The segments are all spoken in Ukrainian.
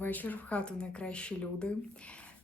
вечір в хату найкращі люди.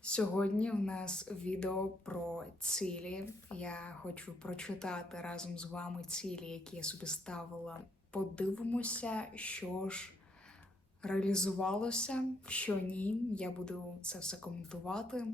Сьогодні в нас відео про цілі. Я хочу прочитати разом з вами цілі, які я собі ставила. Подивимося, що ж реалізувалося, що ні. Я буду це все коментувати.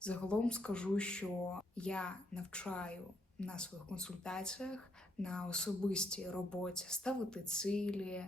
Загалом скажу, що я навчаю на своїх консультаціях, на особистій роботі ставити цілі,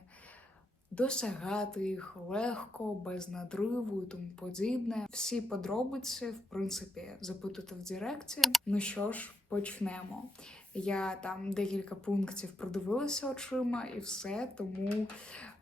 досягати їх легко, без надриву і тому подібне. Всі подробиці, в принципі, запитати в Директі. Ну що ж, почнемо. Я там декілька пунктів продивилася очима і все, тому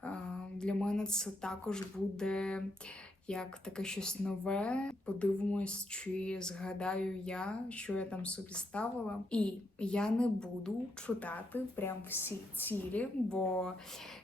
е, для мене це також буде як таке щось нове. Подивимось, чи згадаю я, що я там собі ставила. І я не буду читати прям всі цілі, бо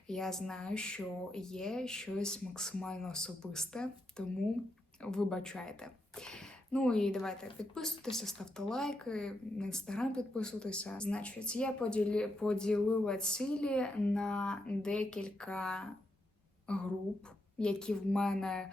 я знаю, що є щось максимально особисте, тому вибачайте. Ну і давайте підписуйтеся, ставте лайки, на інстаграм підписуйтеся. Значить, я поділі, поділила цілі на декілька груп, які в мене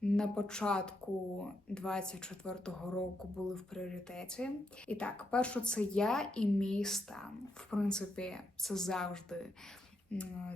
на початку 24-го року були в пріоритеті. І так, перше, це я і мій стан. В принципі, це завжди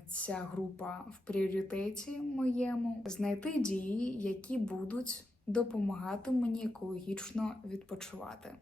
ця група в пріоритеті моєму. Знайти дії, які будуть допомагати мені екологічно відпочивати.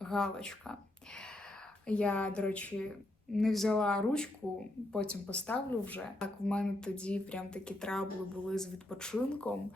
Галочка. Я, до речі, не взяла ручку, потім поставлю вже. Так, в мене тоді прям такі трабли були з відпочинком.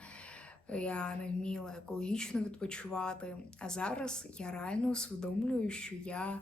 Я не вміла екологічно відпочивати. А зараз я реально усвідомлюю, що я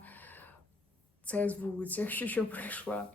це з вулиці, якщо що прийшла,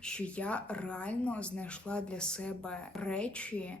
що я реально знайшла для себе речі,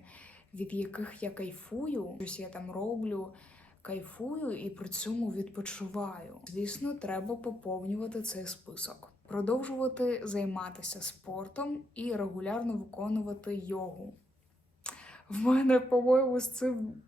від яких я кайфую. Щось я там роблю, кайфую і при цьому відпочиваю. Звісно, треба поповнювати цей список, продовжувати займатися спортом і регулярно виконувати йогу. В мене, по-моєму, з цим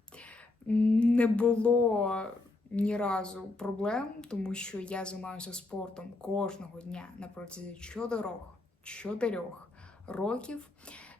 не було ні разу проблем, тому що я займаюся спортом кожного дня на протязі чотирьох, чотирьох років.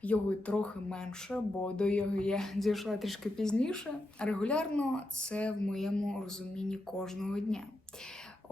Йоги трохи менше, бо до йоги я дійшла трішки пізніше. Регулярно це в моєму розумінні кожного дня.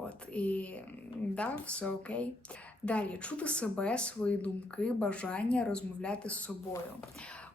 От і да, все окей. Далі чути себе, свої думки, бажання розмовляти з собою.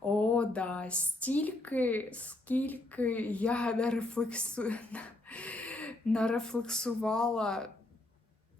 О, да, стільки, скільки я нарефлексу... нарефлексувала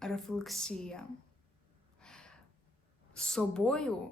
рефлексія з собою.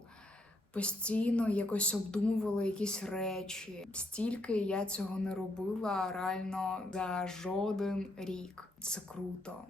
Постійно якось обдумувала якісь речі. Стільки я цього не робила реально за жоден рік. Це круто.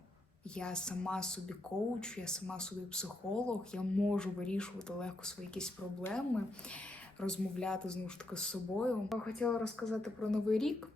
Я сама собі коуч, я сама собі психолог, я можу вирішувати легко свої якісь проблеми, розмовляти знову ж таки з собою. Я хотіла розказати про новий рік.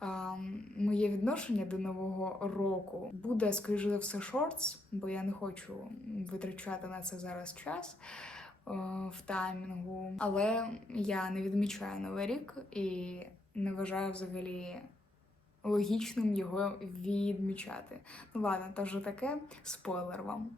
А, Моє відношення до нового року буде, скоріше за все, шортс, бо я не хочу витрачати на це зараз час е, в таймінгу. Але я не відмічаю новий рік і не вважаю взагалі логічним його відмічати. Ну ладно, то вже таке спойлер вам.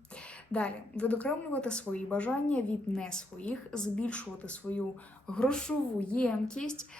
Далі відокремлювати свої бажання від не своїх, збільшувати свою грошову ємкість,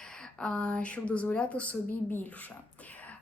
щоб дозволяти собі більше.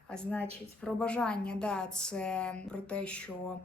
А значить, про бажання, да, це про те, що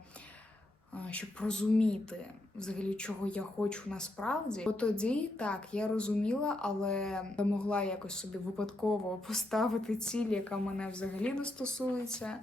щоб розуміти взагалі, чого я хочу насправді. Бо тоді так я розуміла, але могла якось собі випадково поставити ціль, яка мене взагалі не стосується.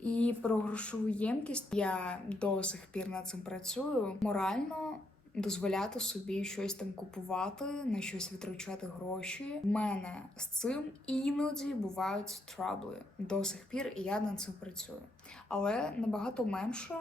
І про грошову ємкість я до сих пір над цим працюю. Морально дозволяти собі щось там купувати, на щось витрачати гроші. У мене з цим іноді бувають трабли до сих пір, і я над цим працюю. Але набагато менше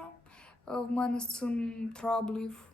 в мене з цим траблів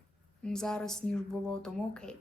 зараз, ніж було, тому окей.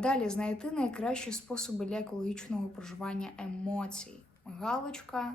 Далі знайти найкращі способи для екологічного проживання емоцій. Галочка.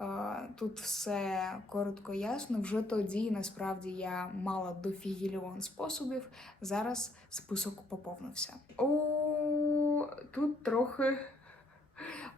Е, Тут все коротко ясно. Вже тоді насправді я мала дофігільйон способів. Зараз список поповнився. О, тут трохи.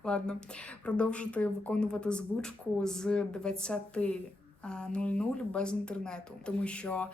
Ладно, продовжити виконувати звучку з 20.00 без інтернету, тому що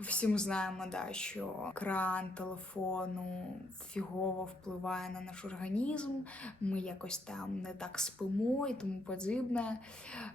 Всім знаємо, да, що екран телефону фігово впливає на наш організм. Ми якось там не так спимо і тому подібне.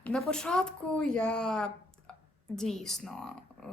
На початку я дійсно е,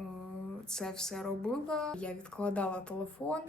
це все робила. Я відкладала телефон.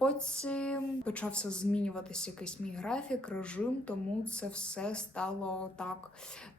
Потім почався змінюватися якийсь мій графік, режим, тому це все стало так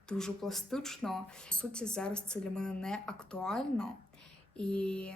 дуже пластично. По суті, зараз це для мене не актуально, і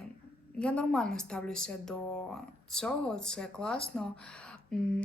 я нормально ставлюся до цього, це класно,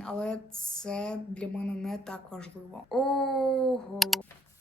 але це для мене не так важливо. Ого.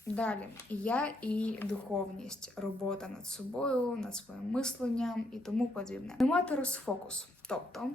Далі я і духовність, робота над собою, над своїм мисленням і тому подібне. Не мати розфокус, тобто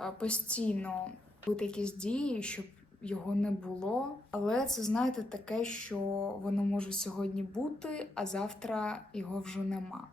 е, постійно бути якісь дії, щоб його не було. Але це знаєте таке, що воно може сьогодні бути, а завтра його вже нема.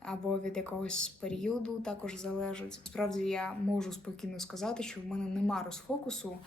Або від якогось періоду також залежить. Справді я можу спокійно сказати, що в мене нема розфокусу,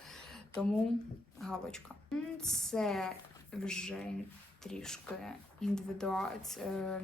тому галочка. Це вже трішки індивідуа... е,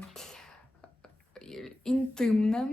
інтимне.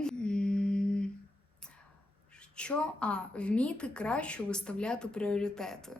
Що? А, вміти краще виставляти пріоритети.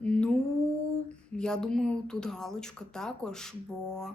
Ну, я думаю, тут галочка також, бо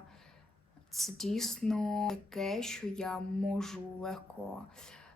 це дійсно таке, що я можу легко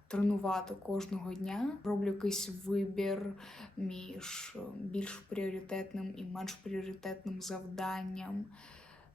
тренувати кожного дня. Роблю якийсь вибір між більш пріоритетним і менш пріоритетним завданням.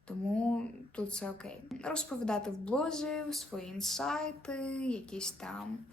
Тому тут це окей. Розповідати в блозі свої інсайти, якісь там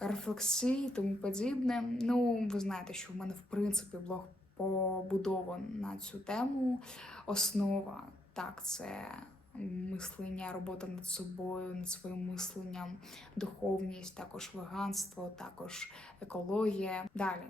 рефлексії, тому подібне. Ну, ви знаєте, що в мене в принципі блог побудований на цю тему. Основа так, це мислення, робота над собою, над своїм мисленням, духовність, також веганство, також екологія. Далі.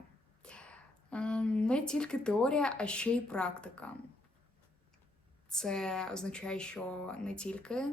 Ем, Не тільки теорія, а ще й практика. Це означає, що не тільки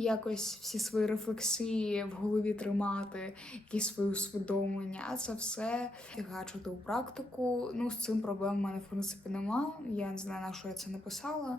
якось всі свої рефлексії в голові тримати, якісь свої усвідомлення, а це все фігачити у практику. Ну, з цим проблем в мене в принципі нема. Я не знаю, на що я це написала.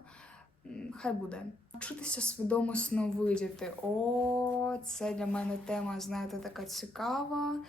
Хай буде. Вчитися свідомо сновидіти. О, це для мене тема, знаєте, така цікава. Е,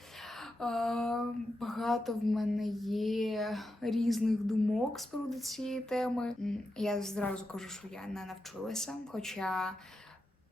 Багато в мене є різних думок з приводу цієї теми. Я зразу кажу, що я не навчилася, хоча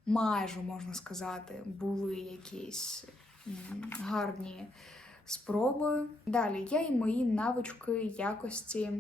майже можна сказати, були якісь гарні спроби. Далі я і мої навички, якості.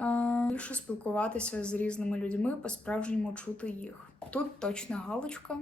Е, Більше спілкуватися з різними людьми, по-справжньому чути їх. Тут точна галочка,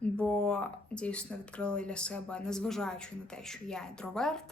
бо дійсно відкрила для себе, незважаючи на те, що я інтроверт,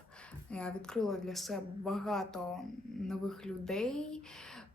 я відкрила для себе багато нових людей.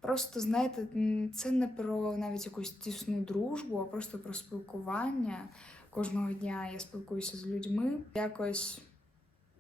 Просто знаєте, це не про навіть якусь тісну дружбу, а просто про спілкування. Кожного дня я спілкуюся з людьми, якось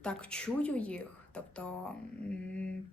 так чую їх. Тобто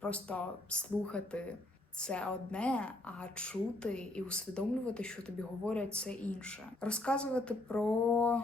просто слухати це одне, а чути і усвідомлювати, що тобі говорять, це інше. Розказувати про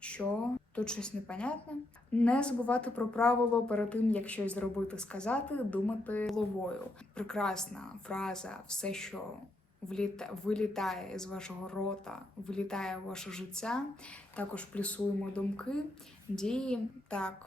що тут щось непонятне. Не забувати про правило перед тим, як щось зробити, сказати, думати головою. Прекрасна фраза, все, що вліта... вилітає з вашого рота, влітає в ваше життя. Також плюсуємо думки, дії. Так,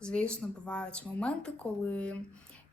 звісно, бувають моменти, коли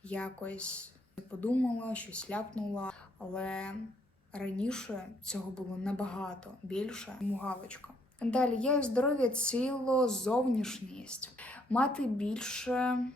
якось подумала, щось ляпнула, але раніше цього було набагато більше. Тому галочка. Далі є здоров'я ціло, зовнішність, мати більше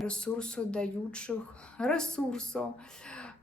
ресурсодаючих ресурсо.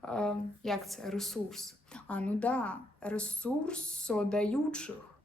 Е, як це ресурс? А ну да, ресурсодаючих.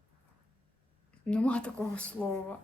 Нема такого слова.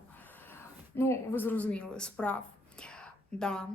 Ну, ви зрозуміли, справ. Да,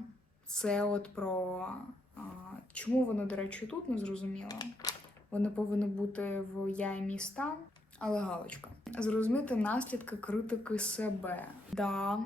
це от про а, чому воно, до речі, тут не зрозуміло. Воно повинно бути в я і мій стан, але галочка. Зрозуміти наслідки критики себе. Да.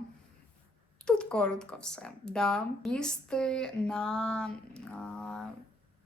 Тут коротко все. Да. Їсти на а,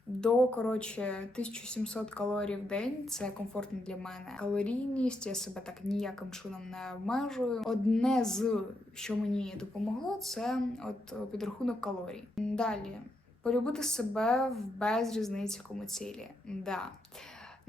до коротше 1700 калорій в день. Це комфортно для мене. Калорійність, я себе так ніяким чином не обмежую. Одне з що мені допомогло, це от підрахунок калорій. Далі полюбити себе в без різниці кому цілі. Да.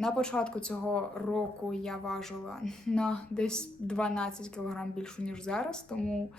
На початку цього року я важила на десь 12 кг більше, ніж зараз, тому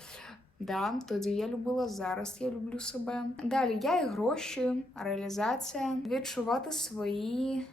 да, тоді я любила, зараз я люблю себе. Далі я і гроші, реалізація, відчувати свої.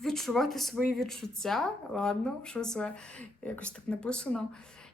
Відчувати свої відчуття, ладно, що це якось так написано,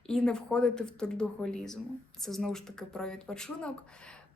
і не входити в трудоголізм. Це знову ж таки про відпочинок,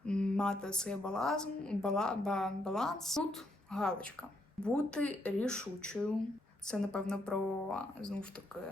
мати цей балазм, бала, ба, баланс. Тут галочка. Бути рішучою. Це, напевно, про знову ж таки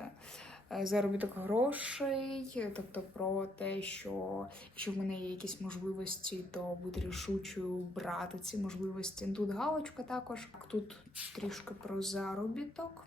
е, заробіток грошей, тобто про те, що якщо в мене є якісь можливості, то бути рішучою брати ці можливості. Тут галочка також. Тут трішки про заробіток.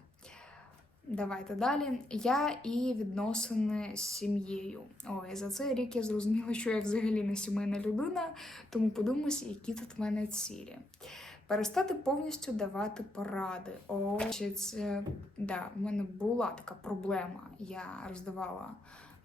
Давайте далі. Я і відносини з сім'єю. Ой, за цей рік я зрозуміла, що я взагалі не сімейна людина, тому подумайся, які тут в мене цілі. Перестати повністю давати поради. О, ще це да, в мене була така проблема. Я роздавала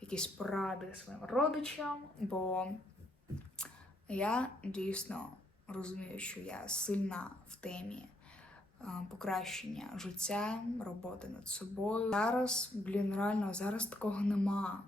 якісь поради своїм родичам, бо я дійсно розумію, що я сильна в темі е, покращення життя, роботи над собою. Зараз, блін, реально, зараз такого нема.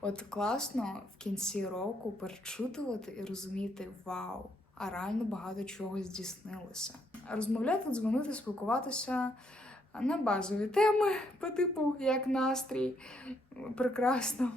От класно в кінці року перечитувати і розуміти вау, а реально багато чого здійснилося. Розмовляти, дзвонити, спілкуватися на базові теми по типу як настрій. Прекрасно,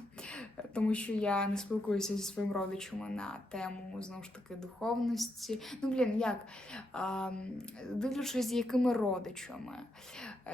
тому що я не спілкуюся зі своїм родичами на тему знову ж таки духовності. Ну, блін, як а, дивлячись, з якими родичами.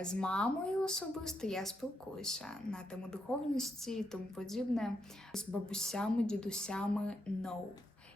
З мамою особисто я спілкуюся на тему духовності і тому подібне. З бабусями, дідусями no.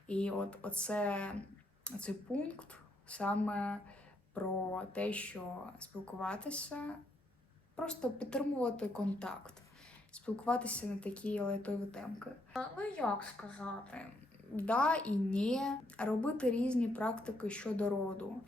І от оце, оцей пункт саме про те, що спілкуватися, просто підтримувати контакт, спілкуватися на такі лайтові темки. Ну як сказати? Да і ні. Робити різні практики щодо роду.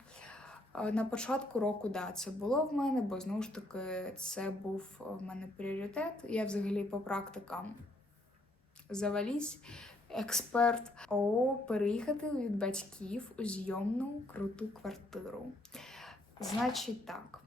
Е, На початку року, да, це було в мене, бо знову ж таки це був в мене пріоритет. Я взагалі по практикам завалісь, експерт ООО переїхати від батьків у зйомну круту квартиру. Значить так.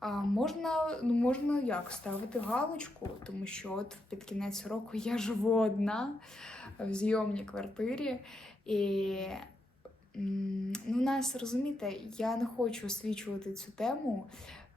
А можна, ну можна як ставити галочку, тому що от під кінець року я живу одна в зйомній квартирі, і ну, нас розумієте, я не хочу освічувати цю тему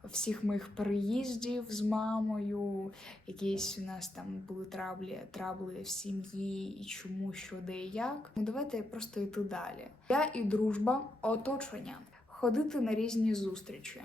всіх моїх переїздів з мамою, якісь у нас там були траблі, трабли в сім'ї, і чому, що, де і як. Ну давайте просто йти далі. Я і дружба, оточення, ходити на різні зустрічі.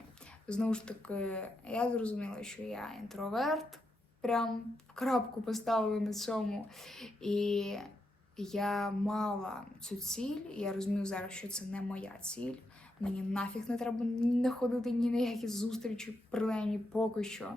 Знову ж таки, я зрозуміла, що я інтроверт, прям крапку поставила на цьому. І я мала цю ціль, і я розумію зараз, що це не моя ціль. Мені нафіг не треба не ходити ні на які зустрічі, принаймні поки що.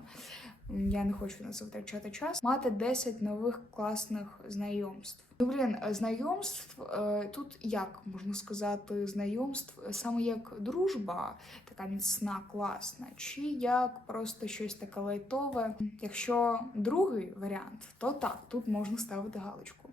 Я не хочу на це втрачати час. Мати 10 нових класних знайомств. Ну, блін, знайомств е, тут як можна сказати, знайомств саме як дружба, така міцна, класна, чи як просто щось таке лайтове. Якщо другий варіант, то так, тут можна ставити галочку.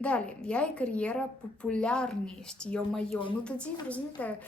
Далі, я і кар'єра, популярність, йо-майо. Ну тоді, розумієте,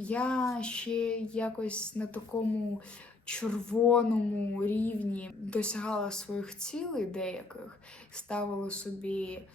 я ще якось на такому червоному рівні досягала своїх цілей деяких, ставила собі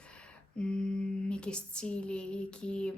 м, якісь цілі, які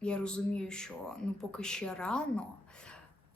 я розумію, що ну поки ще рано.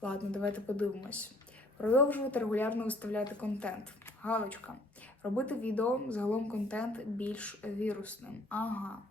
Ладно, давайте подивимось. Продовжувати регулярно виставляти контент. Галочка. Робити відео, загалом контент більш вірусним. Ага.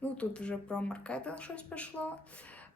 Ну тут вже про маркетинг щось пішло.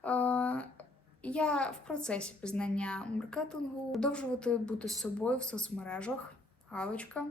Е, я в процесі пізнання маркетингу, продовжувати бути собою в соцмережах. Галочка.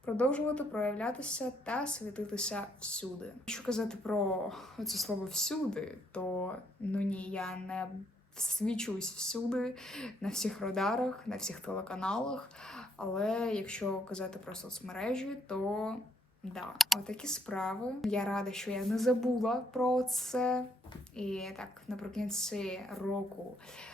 Продовжувати проявлятися та світитися всюди. Якщо казати про це слово всюди, то ну ні, я не свічусь всюди, на всіх радарах, на всіх телеканалах. Але якщо казати про соцмережі, то да, отакі справи. Я рада, що я не забула про це. І так, наприкінці року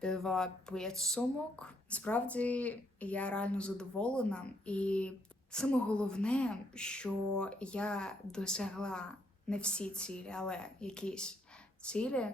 підвела підсумок. Справді я реально задоволена, і саме головне, що я досягла не всі цілі, але якісь цілі.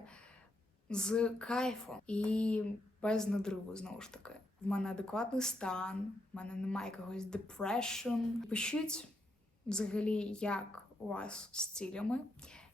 З кайфом і без надриву знову ж таки. В мене адекватний стан, в мене немає якогось depression. Пишіть взагалі, як у вас з цілями,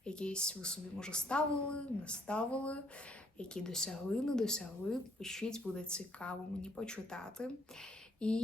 якісь ви собі може ставили, не ставили, які досягли, не досягли. Пишіть, буде цікаво мені почитати. І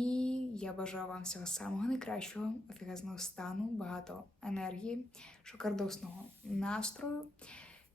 я бажаю вам всього самого найкращого, офігезного стану, багато енергії, шикардосного настрою.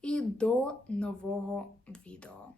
І до нового відео.